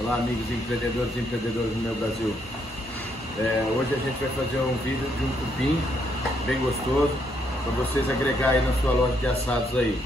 Olá amigos empreendedores e empreendedoras do meu Brasil. É, hoje a gente vai fazer um vídeo de um cupim bem gostoso para vocês agregar aí na sua loja de assados aí.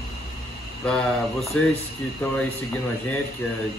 Para vocês que estão aí seguindo a gente, é,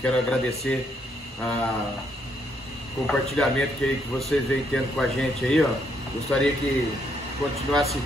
quero agradecer a compartilhamento que, que vocês vêm tendo com a gente aí, ó. Gostaria que continuasse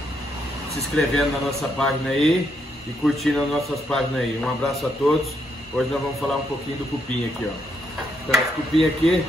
se inscrevendo na nossa página aí e curtindo as nossas páginas aí. Um abraço a todos. Hoje nós vamos falar um pouquinho do cupim aqui, ó. Então, esse cupim aqui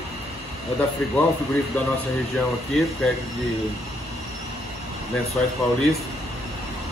é da Frigol, frigorífico da nossa região aqui, perto de Lençóis Paulista.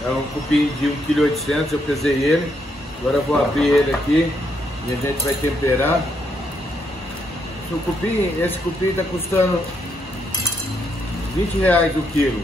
É um cupim de 1,8 kg, eu pesei ele. Agora eu vou abrir ele aqui e a gente vai temperar. O cupim, esse cupim está custando 20 reais o quilo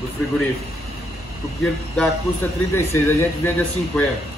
do frigorífico. O quilo da custa 36, a gente vende a 50.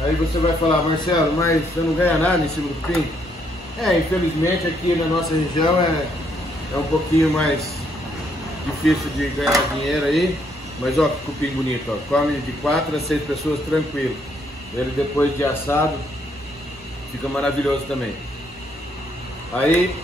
Aí você vai falar, Marcelo, mas você não ganha nada em cima do cupim? É, infelizmente aqui na nossa região é, é um pouquinho mais difícil de ganhar dinheiro aí. Mas ó, que cupim bonito, ó. Come de 4 a 6 pessoas tranquilo. Ele depois de assado fica maravilhoso também. Aí,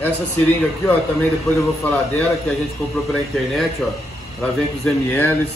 essa seringa aqui, ó, também depois eu vou falar dela, que a gente comprou pela internet, ó. Ela vem com os ml,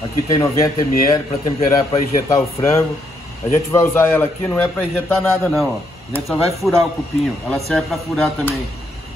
Aqui tem 90 ml para temperar, para injetar o frango. A gente vai usar ela aqui, não é para injetar nada não, ó. A gente só vai furar o cupinho. Ela serve para furar também.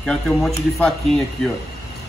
Que ela tem um monte de faquinha aqui, ó.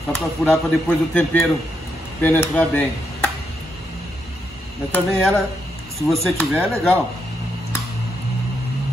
Só para furar para depois o tempero penetrar bem. Mas também ela, se você tiver, é legal.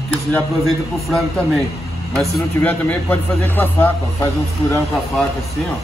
Porque você já aproveita pro frango também. Mas se não tiver também, pode fazer com a faca, ó. Faz um furão com a faca assim, ó.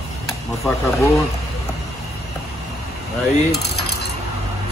Uma faca boa. Aí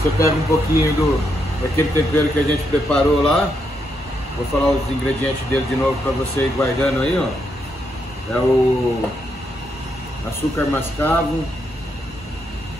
você pega um pouquinho do, daquele tempero que a gente preparou lá. Vou falar os ingredientes dele de novo para você ir guardando aí, ó. É o açúcar mascavo,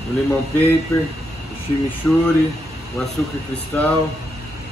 o limão paper, o chimichurri, o açúcar cristal,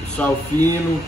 o sal fino,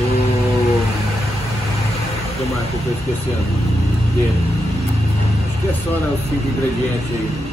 o... Que que eu estou esquecendo dele? Acho que é só né, os cinco ingredientes aí.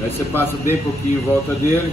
Aí você passa bem pouquinho em volta dele.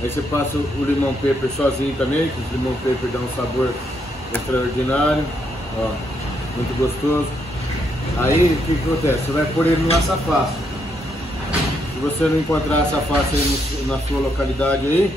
Aí você passa o limão pepper sozinho também, que o limão pepper dá um sabor extraordinário. Ó, muito gostoso. Aí o que, que acontece? Você vai pôr ele no açafácio. Se você não encontrar açafácio aí no, na sua localidade aí,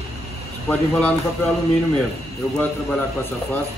você pode enrolar no papel alumínio mesmo. Eu gosto de trabalhar com açafácio,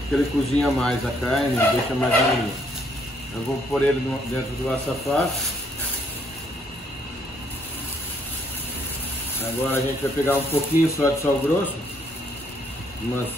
porque ele cozinha mais a carne, deixa mais bonito. Eu vou pôr ele no, dentro do açafácio. Agora a gente vai pegar um pouquinho só de sal grosso, umas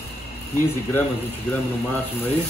15 gramas, 20 gramas no máximo aí,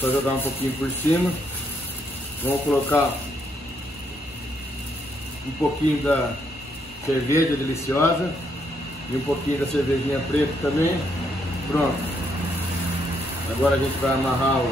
só jogar um pouquinho por cima. Vamos colocar um pouquinho da cerveja deliciosa e um pouquinho da cervejinha preta também. Pronto. Agora a gente vai amarrar o,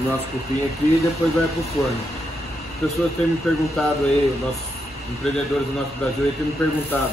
o nosso cupim aqui e depois vai para o forno. As pessoas têm me perguntado aí, nosso empreendedores do nosso Brasil aí têm me perguntado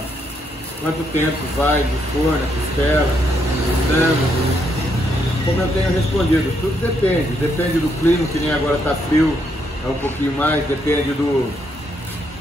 quanto tempo vai do forno, a costela, o frango. Como eu tenho respondido, tudo depende. Depende do clima, que nem agora está frio, é um pouquinho mais, depende do,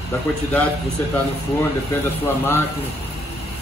da quantidade que você está no forno, depende da sua máquina.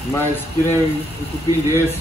Mas que nem um cupim desse,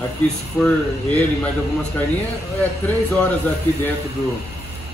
aqui se for ele mais algumas carninhas, é três horas aqui dentro do,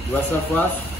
do açafácio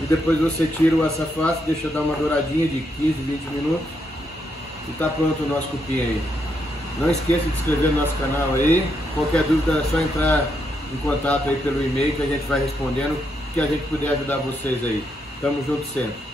e depois você tira o açafate, deixa dar uma douradinha de 15, 20 minutos e está pronto o nosso cupim aí. Não esqueça de se inscrever no nosso canal aí. Qualquer dúvida é só entrar em contato aí pelo e-mail que a gente vai respondendo, que a gente puder ajudar vocês aí. Tamo junto sempre.